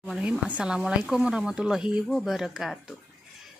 Assalamualaikum warahmatullahi wabarakatuh.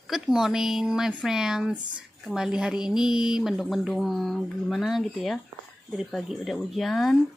Good morning my friends. Kembali hari ini mendung-mendung gimana gitu ya. Dari pagi udah hujan.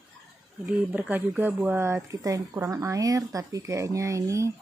Jadi berkah juga buat kita yang kekurangan air. Tapi kayaknya ini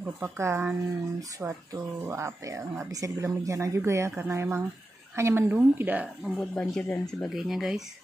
merupakan suatu apa ya nggak bisa dibilang bencana juga ya karena memang hanya mendung tidak membuat banjir dan sebagainya guys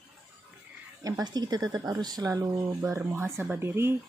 yang pasti kita tetap harus selalu bermuhasabah diri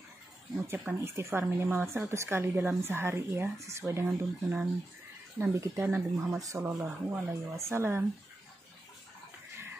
mengucapkan istighfar minimal 100 kali dalam sehari ya sesuai dengan tuntunan Nabi kita Nabi Muhammad Sallallahu Alaihi Wasallam.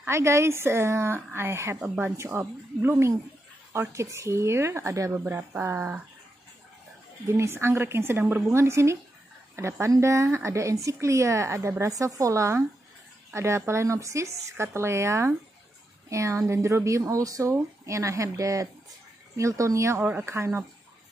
Hi guys, uh, I have a bunch of blooming orchids here. Ada beberapa jenis anggrek yang sedang berbunga di sini. Ada panda, ada encyclia, ada brassavola, ada phalaenopsis, cattleya, and dendrobium also. And I have that Miltonia or a kind of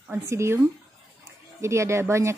Oncidium. Jadi ada banyak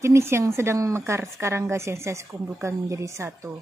jenis yang sedang mekar sekarang guys yang saya kumpulkan menjadi satu.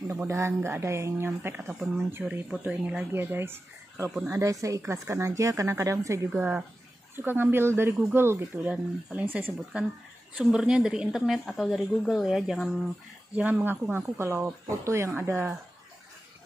Mudah-mudahan nggak ada yang nyampek ataupun mencuri foto ini lagi ya guys. Kalaupun ada saya ikhlaskan aja karena kadang saya juga suka ngambil dari Google gitu dan paling saya sebutkan sumbernya dari internet atau dari Google ya. Jangan jangan mengaku-ngaku kalau foto yang ada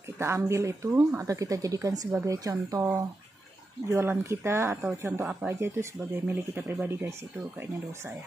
kita ambil itu atau kita jadikan sebagai contoh jualan kita atau contoh apa aja itu sebagai milik kita pribadi guys. Itu kayaknya dosa ya.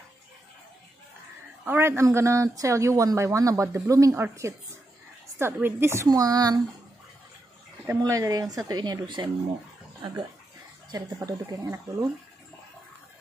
Alright I'm gonna tell you one by one about the blooming orchids. Start with this one. Kita mulai dari yang satu ini. Dulu saya mau agak cari tempat duduk yang enak dulu.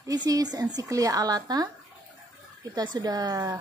This is Encyclia alata. Kita sudah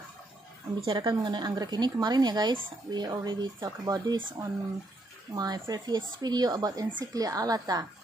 membicarakan mengenai anggrek ini kemarin ya guys. We already talk about this on my previous video about Encyclia alata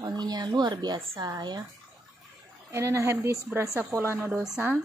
wanginya luar biasa ya. And then I have this Brassavola nodosa.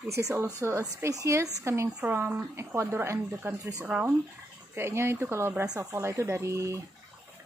This is also a species coming from Ecuador and the countries around. Kayaknya itu kalau Brassavola itu dari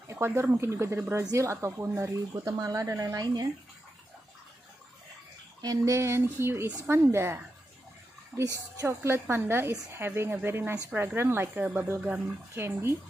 Ecuador mungkin juga dari Brazil ataupun dari Guatemala dan lain-lain ya. And then here is panda. This chocolate panda is having a very nice fragrance like a bubblegum candy.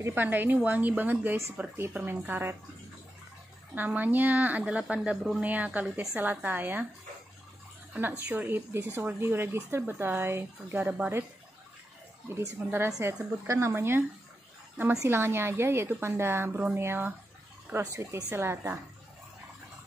Jadi panda ini wangi banget guys seperti permen karet namanya adalah panda brunea salata ya. I'm not sure if this is already registered but I forgot about it. Jadi sementara saya sebutkan namanya nama silangannya aja yaitu panda brunea salata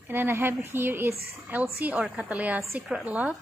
and then I have here is Elsie or Catalea secret love.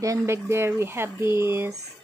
Then back there we have this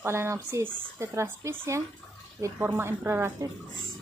Phalaenopsis tetraspis ya with forma imperatrix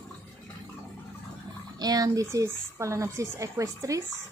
and this is Phalaenopsis equestris.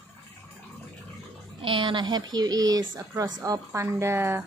And I have here is a cross of Panda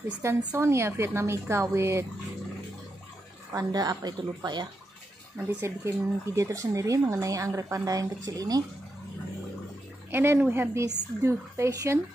Christensonia Vietnamica with panda apa itu lupa ya. Nanti saya bikin video tersendiri mengenai anggrek panda yang kecil ini. And then we have this Du Passion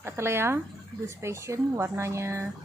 Cattleya Du Passion warnanya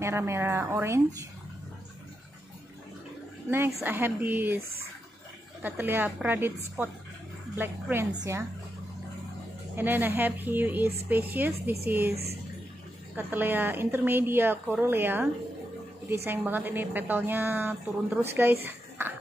merah-merah orange. Next I have this Cattleya Pradit Spot Black Prince ya. And then I have here is species. This is Cattleya Intermedia Corolea. Jadi sayang banget ini petalnya turun terus guys.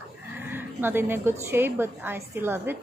Not in a good shape but I still love it.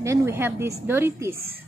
Then we have this Doritis.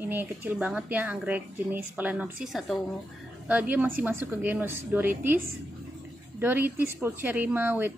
Ini kecil banget ya anggrek jenis Phalaenopsis atau uh, dia masih masuk ke genus Doritis. Doritis pulcherrima with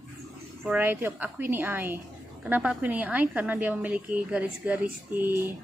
variety of Aquinii. Kenapa Aquinii? Karena dia memiliki garis-garis di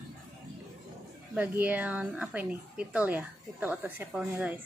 bagian apa ini? Petal ya, petal atau sepalnya guys.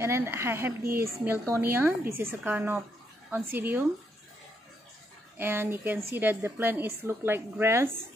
And then I have this Miltonia. This is a kind of oncidium. And you can see that the plant is look like grass.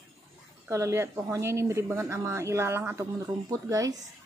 Kalau lihat pohonnya ini mirip banget sama ilalang atau rumput guys.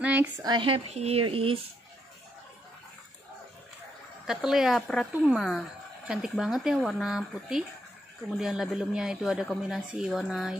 Next I have here is Cattleya pratuma. Cantik banget ya warna putih. Kemudian labellumnya itu ada kombinasi warna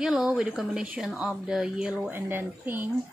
yellow with the combination of the yellow and then pink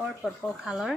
or purple color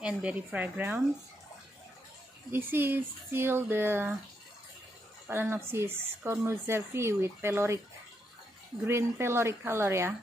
and very fragrant. This is still the Phalaenopsis cornucervi with peloric green peloric color ya.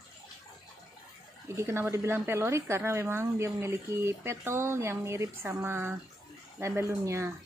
Jadi kenapa dibilang peloric? Karena memang dia memiliki petal yang mirip sama labellumnya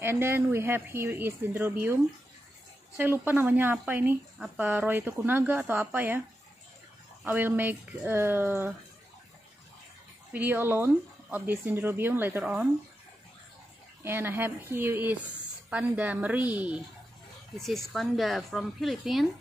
and then we have here is dendrobium. Saya lupa namanya apa ini. Apa Roy Tokunaga atau apa ya? I will make a video alone of this dendrobium later on. And I have here is Panda Marie. This is Panda from Philippines.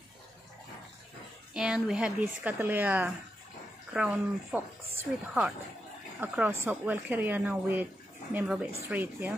And we have this Cattleya crown fox sweetheart across of Welkeriana with Memrobet Street yeah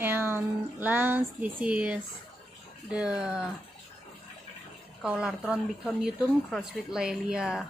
and last this is the Caulartron Bicon Utum cross with Laelia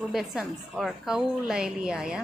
rubescens or Caulaelia ya.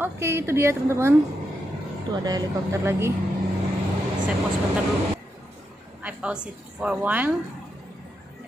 Oke okay, itu dia teman-teman. Tuh ada helikopter lagi. Saya pause bentar dulu. I pause it for a while.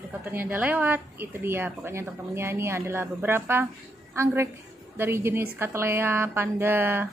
Helikopternya udah lewat itu dia. Pokoknya teman-temannya ini adalah beberapa anggrek dari jenis Cattleya, Panda,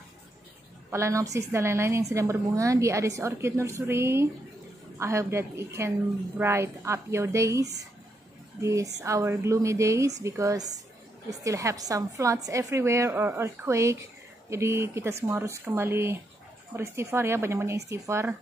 Phalaenopsis dan lain-lain yang sedang berbunga di Addis Orchid Nursery. I hope that it can bright up your days, these our gloomy days because we still have some floods everywhere or earthquake. Jadi kita semua harus kembali beristighfar ya, banyak-banyak istighfar.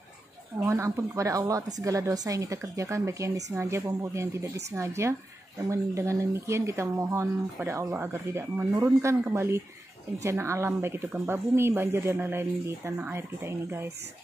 Mohon ampun kepada Allah atas segala dosa yang kita kerjakan, baik yang disengaja maupun yang tidak disengaja. Dan dengan demikian kita mohon kepada Allah agar tidak menurunkan kembali bencana alam baik itu gempa bumi, banjir dan lain-lain di tanah air kita ini guys.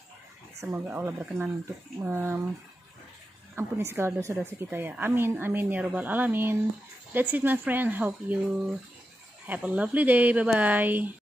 Semoga Allah berkenan untuk um, ampuni segala dosa-dosa kita ya. Amin, amin ya robbal alamin. That's it my friend. Hope you have a lovely day. Bye bye.